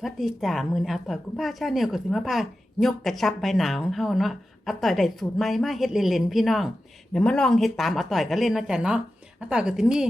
สวัสดีจ้ามือนอาต่อยคุณป้าชาแนลกับสิมาพายกกระชับใบหนาของเฮาเนาะอาต่อยได้สูตรใหม่มาเฮ็ดเล่นๆพี่น้อง เดี๋ยวมาลองเฮ็ดตามอาต่อยก็เล่นเนาะจ้ะเนาะอาต่อยก็สิมี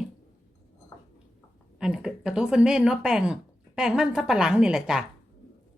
อันกระตุ้ฟันเม่นเนาะแป้งแป้งมันสับปะหลังนี่แหละจ้ะ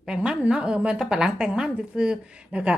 แป้งมันเนาะเออมันสับปะหลังแป้งมันซื่อแล้วก็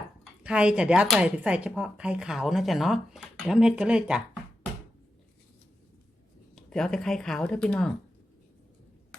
ไข่จะเดี๋ยวอาต่อยใส่เฉพาะไข่ขาวเนาะจ้ะเนาะเดี๋ยวเฮ็ดกันเลยจ้ะเดี๋ยวเอาแต่ไข่ขาวเด้อพี่น้อง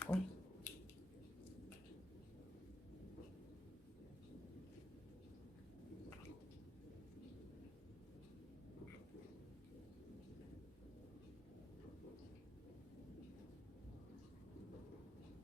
โอ้ย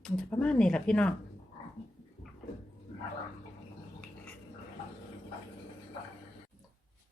มัน จะประมาณนี้แหละพี่น้อง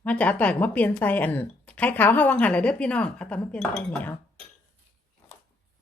มาจะเอาต่อยมาเปลี่ยนใส่อันไข่ขาวเฮาวังหันเลยเด้อพี่น้องเอาต่อยมาเปลี่ยนใส่เหนียว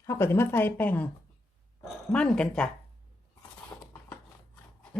เฮาก็สิมาใส่แป้งมั่นกันจ้ะ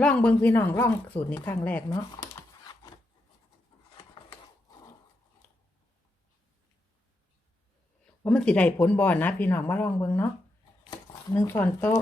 ลองเบิ่งพี่น้องลองสูตรนี้ครั้งแรกเนาะว่ามันสิได้ผลบ่นะ พี่น้องมาลองเบิ่งเนาะหนึ่งช้อนโต๊ะ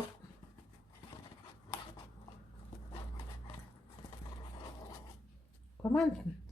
ประมาณ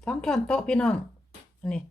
สองช้อนโต๊ะพี่น้องอันนี้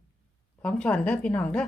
สองช้อนเด้อพี่น้องเด้อ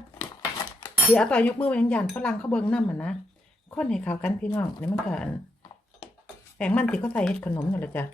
ที่เอาต่อยกมือไว้ยังยันฝรั่งเขาเบิ่งน้ำอะนะคนให้เขากันพี่น้องนี่มันก็อันแป้งมันที่เขาใส่เฮ็ดขนมนั่นแหละจ้ะ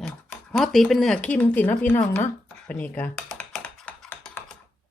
จ้ะพอตีเป็นเนื้อขี้มึงสิเนาะพี่น้องเนาะปนี้ก็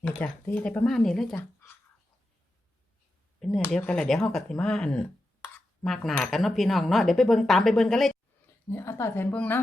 นี่จ้ะตีได้ประมาณนี้เลยจ้ะเป็นเนื้อเดียวกันแหละเดี๋ยวเฮากับสิมาอันมากหนากันเนาะพี่น้องเนาะเดี๋ยวไปเบิ่งตามไปเบิ่งกันเลย เนี่ยเอาตาแทนเบิ่งนะ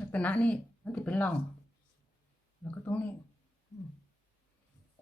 ลักษณะนี่มันติดเป็นร่อง แล้วก็ตรงนี้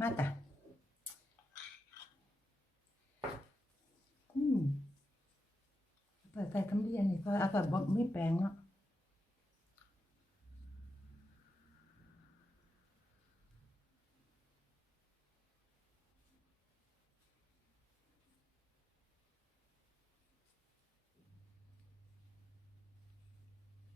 มาจ้ะอืมเปิดใส่คำเรียนนี่ก็เอาแบบบ่ไม่แปลงเนาะ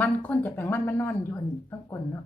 มันคนจะแปลงมันมันนอนยนต้องกลนเนาะ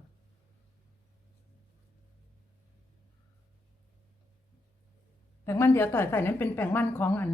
แปลงมันเดี๋ยวต่อยใส่นั้นเป็นแปลงมันของอัน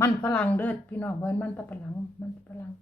มันฝรั่งเด้อพี่น้องเบิ้นมันสับปะหลัง มันสับปะหลัง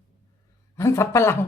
มันสับปะหลัง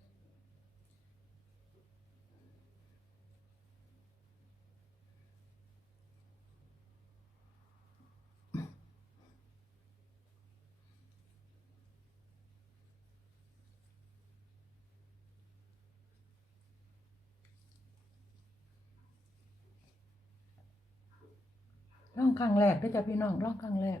ร่องครั้งแรกเด้อจ้ะพี่น้องร่องครั้งแรก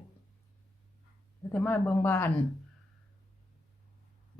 เดี๋ยวแต่มาเบิ่งบาน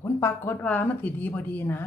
ผลปรากฏว่ามันสิดีบ่ดีนะ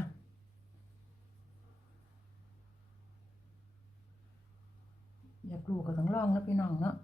อยากรู้ก็ต้องลองนะพี่น้องเนาะ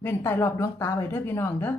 เว้นใต้รอบดวงตาไว้เด้อพี่น้องเด้อ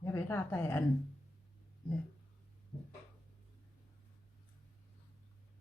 อย่าไปทาใต้อันเนี่ย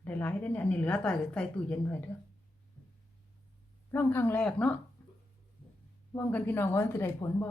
ได้หลายได้เนี่ยอันนี้เหลือใต้ใส่ตู้เย็นไว้เด้อ ร่องครั้งแรกเนาะว่างกันพี่น้องว่ามันจะได้ผลบ่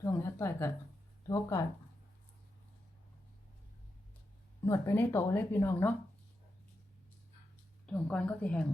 ช่วงนี้ต่อยกับทุกกันหนวดไปในโตะเลยพี่น้องเนาะช่วงก่อนก็สิแห้ง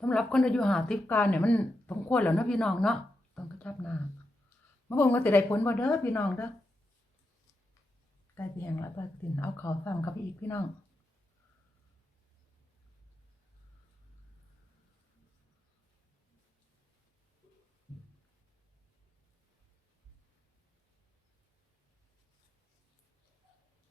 สำหรับคนอายุหาสิบการเนี่ยมันสมควรแล้วนะพี่น้องเนาะต้องกระชับหน้ามาบ่งว่าสิได้ผลบ่เด้อพี่น้องเด้อใกล้สิแห้งแล้วต่อยตินเอาเขาซ้ำกับอีกพี่น้อง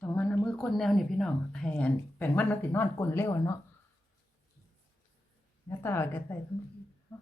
ต้องมันเอามือก้นแนวนี่พี่น้องแทนแป้งมันมันสินอนก้นเร็วเนาะ แล้วต่อก็ใส่ทั้งทีเนาะ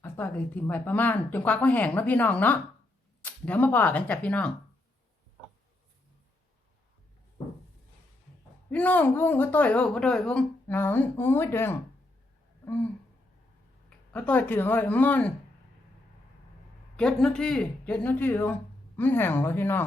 เอาต่อก็สิทิมไว้ประมาณจนกว่าเขาแห้งเนาะพี่น้องเนาะ เดี๋ยวมาบอกกันจ้ะพี่น้อง พี่น้องวงก็ต่อยเอาบ่ได้วงหนาวโอ้ยแดงอืมก็ต่อยถือไว้มันเจ็ดนาทีเจ็ดนาทีวงมันแห้งแล้วพี่น้อง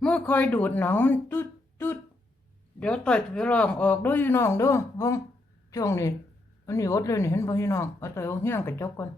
เมื่อคอยดูดหนังมันตุ๊ดตุ๊ดเดี๋ยวต่อยถือลองออกด้วยพี่น้องเด้อวงช่วงนี้อันนี้อดเลยนี่เห็นบ่พี่น้องเอาต่อยเอาเฮี้ยงกระจกก่อน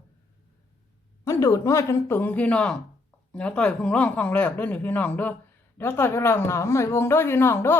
มันดูดมาจนตึงพี่น้องเดี๋ยวต่อยพิ่งร้องครั้งแรกเด้อนี่พี่น้องเด้อเดี๋ยวต่อยจะลองหนาวไม่วงเด้อพี่น้องเด้อ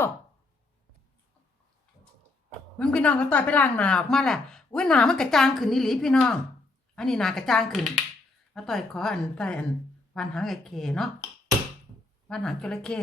มึงพี่น้องก็ต่อยไปล้างหนาออกมาแหละอุ้ยหนามันกระจางขึ้นนี่หลีพี่น้อง อันนี้หนากระจางขึ้นแล้วต่อยขออันใส่อันวันหางไอเคเนาะวันหางจระเข้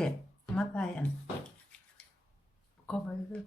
มาใส่อันก็ไปเรื่อย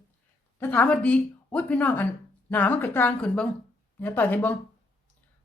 ถ้าถามว่าดีอุ้ยพี่น้องอันหนามันกระจางขึ้นบ้างอย่าต่อยให้เบ้าง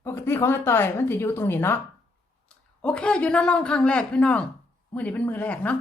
ปกติของไอต่อยมันจะอยู่ตรงนี้เนาะโอเคอยู่นั่นลองครั้งแรกพี่น้องมือนี้เป็นมือแรกเนาะ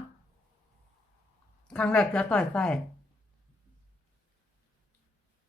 ครั้งแรกจะต่อยใส่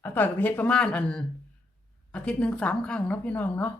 อาต่อยก็ไปเฮ็ดประมาณอัน อาทิตย์หนึ่งสามครั้งเนาะพี่น้องเนาะ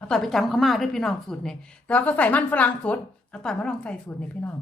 อาต่อยไปจำเขามาด้วยพี่น้องสูตรนี่แต่ว่าก็ใส่มันฝรั่งสดอาต่อยมาลองใส่สูตรนี่พี่น้อง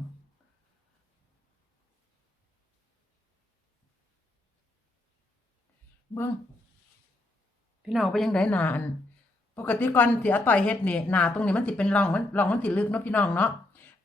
เบิ้งพี่น้องไปยังไดหนาน ปกติก่อนที่อาต่อยเฮ็ดนี่หนาตรงนี้มันสิดเป็นรองมันรองมันสิดลึกเนาะพี่น้องเนาะ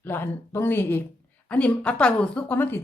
แล้วอันตรงนี้อีก อันนี้อาต่อยรู้สึกว่ามันสิด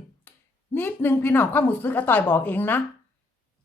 นิดนึงพี่น้องความรู้สึกอาต่อยบอกเองนะ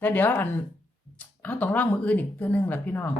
แต่เดี๋ยวอันเขาต้องล่องมืออื่นอีกตัวนึงแหละพี่น้อง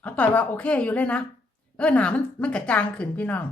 เอาต่อยว่าโอเคอยู่เลยนะเออหนามันมันกระจางขึ้นพี่น้อง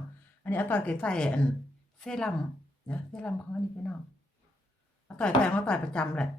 อันนี้เอาต่อยก็ใส่อันเซรั่มเนี่ยเซรั่มของอันนี้พี่น้องเอาต่อยแต่งเอาต่อยประจำแหละ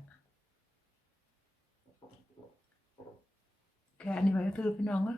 แค่อันนี้ไว้ซื้อพี่น้องอะ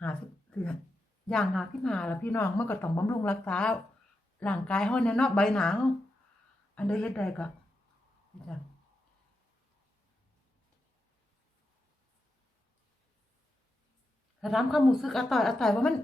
หาสิคืออย่างหาที่มาแล้วพี่น้องเมันก็ต้องบำรุงรักษาร่างกายเขาเนี่ยเนาะใบหนัง อันใดเฮ็ดได้ก็จ้ะถ้าถามความรู้สึกอาต่อยอาต่อยว่ามัน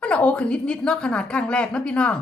มันโอขึ้นนิดๆเนาะขนาดครั้งแรกเนาะพี่น้อง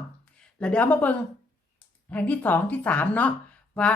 แล้วเดี๋ยวมาเบิ่งครั้งที่สองที่สามเนาะว่า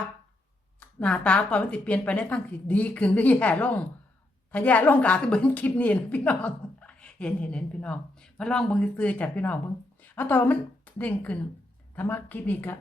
หน้าตาต่อนมันสิเปลี่ยนไปในทางที่ดีขึ้นหรือแย่ลง ถ้าแย่ลงก็อาจจะเบิ่งคลิปนี้นะพี่น้อง เห็นเห็นเห็นพี่น้อง มาลองเบิ่งซื่อจ้ะพี่น้องเบิ่งอาต่อว่ามันเด้งขึ้นถ้ามักคลิปนี้ก็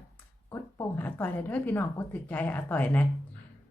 กดโป่งหาต่อยได้เด้อพี่น้องกดติดใจอาต่อยนะ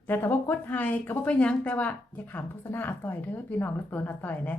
แต่ถ้าว่ากดให้ก็บ่เป็นหยังแต่ว่าอย่าขามโฆษณาอาต่อยเด้อพี่น้องและตัวอาต่อยนะ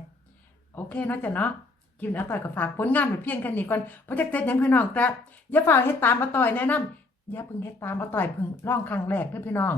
โอเคเนาะจ้ะเนาะคลินอาต่อยก็ฝากผลงานไว้เพียงแค่นี้ก่อนบ่จักเสร็จหยังพี่น้องแต่อย่าฝากเฮ็ดตามอาต่อยแนะนำอย่าพิ่งเฮ็ดตามอาต่อยพิ่งลองครั้งแรกเด้อพี่น้อง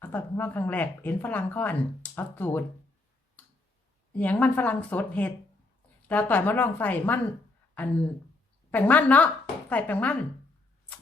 อาต่อยพิ่งลองครั้งแรกเห็นฝรั่งขาอันเอาสูตรอหยังมันฝรั่งสดเฮ็ดแต่อต่อยมาลองใส่มันอันแป้งมันเนาะใส่แป้งมัน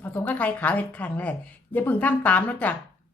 ผสมกับไข่ขาวเห็ดครั้งแรกอย่าเพิ่งทำตามนาะจ้ะ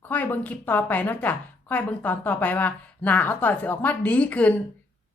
ค่อยเบิ่งคลิปต่อไปนาะจ้ะค่อยเบิ่งตอนต่อไปว่าหนาเอาต่อยสิออกมาดีขึ้น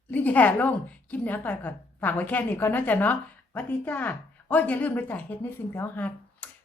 หรือแย่ลงคลิปนี้เอาต่อยก่อนฝากไว้แค่นี้ก่อนนะจ้ะเนาะวัสดีจ้าโอ้ยอย่าลืมนะจ้ะเฮ็ดในสิ่งที่เฮาฮัก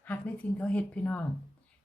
ฮักในสิ่งที่เฮาเฮ็ดพี่น้อง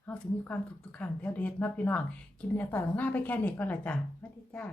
เฮาสิมีความสุขทุกครั้งที่เฮาได้เฮ็ดเนาะพี่น้องคลิปนี้อต่อยของลาไปแค่นี้ก่อนละจ้ะวัสดีจ้า